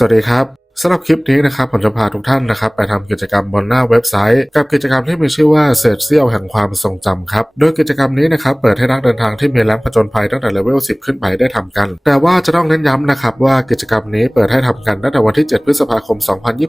สวัสดีครับ สำหรับคลิปนี้นะครับผมจะพาทุกท่านนะครับไปทำกิจกรรมบนหน้าเว็บไซต์ กับกิจกรรมที่มีชื่อว่าเศษเสี้ยวแห่งความทรงจำครับ โดยกิจกรรมนี้นะครับเปิดให้นักเดินทางที่มีแรมผจญภัยตั้งแต่เลเวล 10 ขึ้นไปได้ทำกัน แต่ว่าจะต้องเน้นย้ำนะครับว่ากิจกรรมนี้เปิดให้ทำกันตั้งแต่วันที่ 7 พฤษภาคม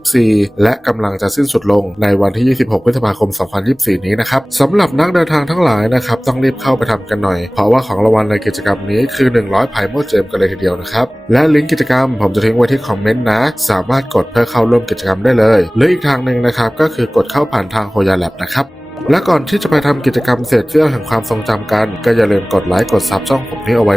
2024 และกำลังจะสิ้นสุดลงในวันที่ 26 พฤษภาคม 2024 นี้นะครับสำหรับนักเดินทางทั้งหลายนะครับต้องรีบเข้าไปทำกันหน่อย เพราะว่าของรางวัลในกิจกรรมนี้คือ 100ไพ่โมเจมกันเลยทีเดียวนะครับและลิงก์กิจกรรมผมจะทิ้งไว้ที่คอมเมนต์นะสามารถกดเพื่อเข้าร่วมกิจกรรมได้เลย หรืออีกทางหนึ่งนะครับก็คือกดเข้าผ่านทางโฮยาแลบนะครับและก่อนที่จะไปทำกิจกรรมเศษเสี้ยวแห่งความทรงจำกัน ก็อย่าลืมกดไลค์กดซับช่องผมนี้เอาไว้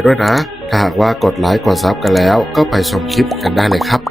ด้วยนะ ถ้าหากว่ากดไลค์กดซับกันแล้ว ก็ไปชมคลิปกันได้เลยครับ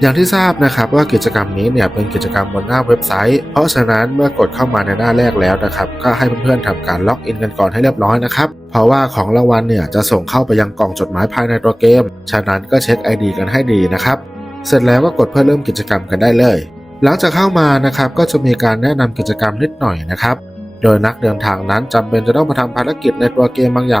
อย่างที่ทราบนะครับว่ากิจกรรมนี้เนี่ยเป็นกิจกรรมบนหน้าเว็บไซต์ เพราะฉะนั้นเมื่อกดเข้ามาในหน้าแรกแล้วนะครับก็ให้เพื่อนๆทำการล็อกอินกันก่อนให้เรียบร้อยนะครับเพราะว่าของรางวัลเนี่ยจะส่งเข้าไปยังกล่องจดหมายภายในตัวเกม ฉะนั้นก็เช็ค ID กันให้ดีนะครับ เสร็จแล้วก็กดเพื่อเริ่มกิจกรรมกันได้เลย หลังจากเข้ามานะครับก็จะมีการแนะนำกิจกรรมนิดหน่อยนะครับ โดยนักเดินทางนั้นจำเป็นจะต้องมาทำภารกิจในตัวเกมบางอย่า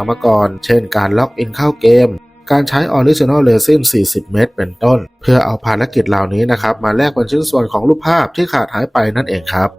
งมาก่อน เช่น การล็อกอินเข้าเกม การใช้ Original Resin 40 เมตร เป็นต้น เพื่อเอาภารกิจเหล่านี้นะครับมาแลกเป็นชิ้นส่วนของรูปภาพที่ขาดหายไปนั่นเองครับ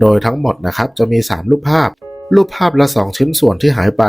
โดยทั้งหมดนะครับจะมี 3 รูปภาพ รูปภาพละ 2 ชิ้นส่วนที่หายไป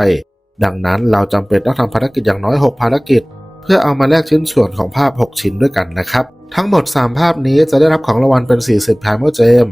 ดังนั้นเราจำเป็นต้องทำภารกิจอย่างน้อย 6 ภารกิจ พื่อเอามาแลกชิ้นส่วนของภาพ 6 ชิ้นด้วยกันนะครับ ทั้งหมด 3 ภาพนี้จะได้รับของรางวัลเป็น 40 Timer Gem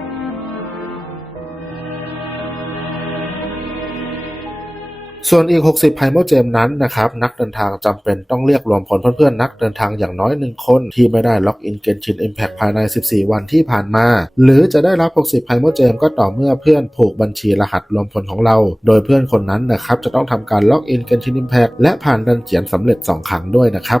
ส่วนอีก 60ไพโมเจมนั้นนะครับนักเดินทางจำเป็นต้องเรียกรวมผลเพื่อนๆนักเดินทางอย่างน้อยหนึ่งคน ที่ไม่ได้ล็อกอินเกนชิน Impact ภายใน 14 วันที่ผ่านมา หรือจะได้รับ 60ไพโมเจมก็ต่อเมื่อเพื่อนผูกบัญชีรหัสรวมผลของเรา โดยเพื่อนคนนั้นนะครับจะต้องทำการล็อกอินเกนชิน Impact และผ่านดันเจียนสำเร็จ 2 ครั้งด้วยนะครับ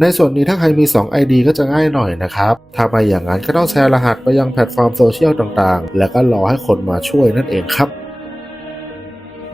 ในส่วนนี้ถ้าใครมี 2 ID ก็จะง่ายหน่อยนะครับ ถ้าไม่อย่างนั้นก็ต้องแชร์รหัสไปยังแพลตฟอร์มโซเชียลต่างๆ แล้วก็รอให้คนมาช่วยนั่นเองครับ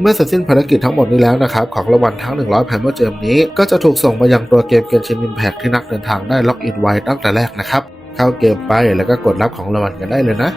เมื่อเสร็จสิ้นภารกิจทั้งหมดนี้แล้วนะครับ ของรางวัลทั้ง 100แผ่นเมื่อเจมนี้ ก็จะถูกส่งมายังตัวเกมเกมชิน Impact ที่นักเดินทางได้ล็อกอินไว้ตั้งแต่แรกนะครับ เข้าเกมไปแล้วก็กดรับของรางวัลกันได้เลยนะ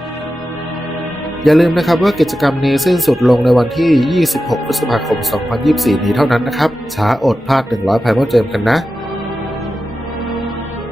อย่าลืมนะครับว่ากิจกรรมนี้สิ้นสุดลงในวันที่ 26 พฤษภาคม 2024 นี้เท่านั้นนะครับ ช้าอดพลาด 100แผ่นเมื่อเจมกันนะ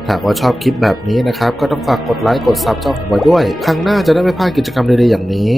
หากว่าชอบคลิปแบบนี้นะครับ ก็ต้องฝากกดไลค์ กดซับช่องผมไว้ด้วย ครั้งหน้าจะได้ไม่พลาดกิจกรรมดีๆอย่างนี้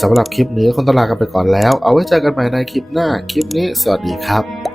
สำหรับคลิปนี้คนตลากันไปก่อนแล้ว เอาไว้เจอกันใหม่ในคลิปหน้า คลิปนี้สวัสดีครับ